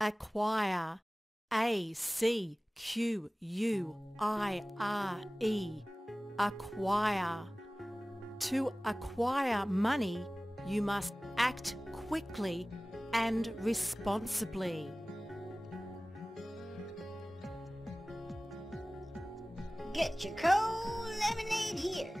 acquire, A C Q U I R E, acquire. To acquire money, you must act quickly and responsibly. Get your cold lemonade here.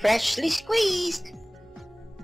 Freshly squeezed.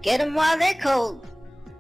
Get 'em while they're cold.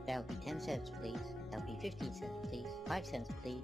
That'll be 10 cents, please. That'll 15 cents, please. 5 cents, please.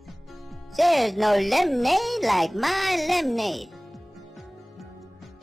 There's no lemonade like my lemonade.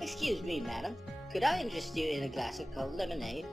Excuse me, madam. Could I interest you in a glass of cold lemonade?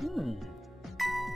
Hmm.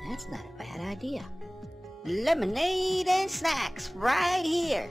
That's not a bad idea. Lemonade and snacks right here.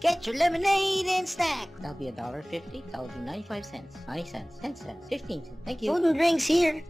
Get your lemonade and snacks. That'll be a dollar fifty. That'll be 95 cents. 90 cents. 10 cents. 15 cents. Thank you. Food and drinks here.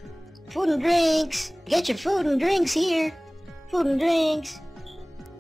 Food and drinks. Get your food and drinks here. Food and drinks.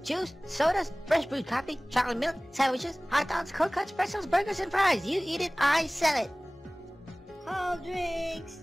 Juice, sodas, fresh brewed coffee, chocolate milk, sandwiches, hot dogs, cold cuts, pretzels, burgers, and fries. You eat it, I sell it. Cold drinks.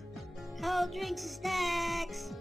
Cold drinks and snacks.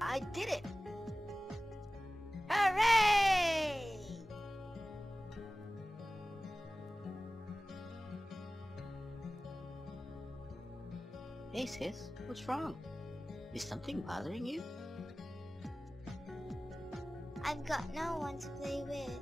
I did it! Hooray! Hey sis, what's wrong? Is something bothering you? I've got no one to play with.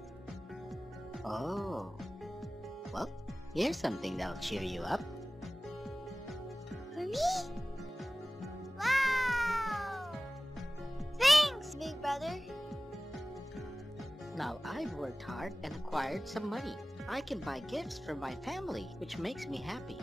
Oh. Well, here's something that'll cheer you up. For me? Wow! Thanks, big brother. Now I've worked hard and acquired some money. I can buy gifts for my family, which makes me happy.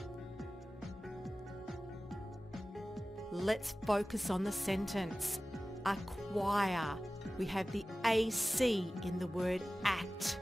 Let's focus on the sentence. Acquire. We have the AC in the word act,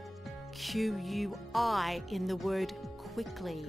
QUI in the word quickly,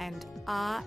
and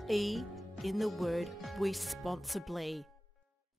RE in the word responsibly.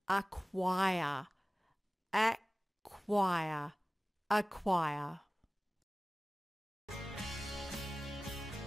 Acquire. Acquire. Acquire.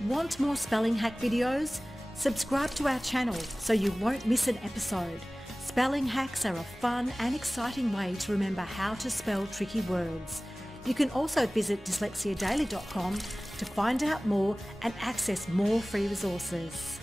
Want more spelling hack videos? Subscribe to our channel so you won't miss an episode. Spelling hacks are a fun and exciting way to remember how to spell tricky words. You can also visit dyslexiadaily.com to find out more and access more free resources.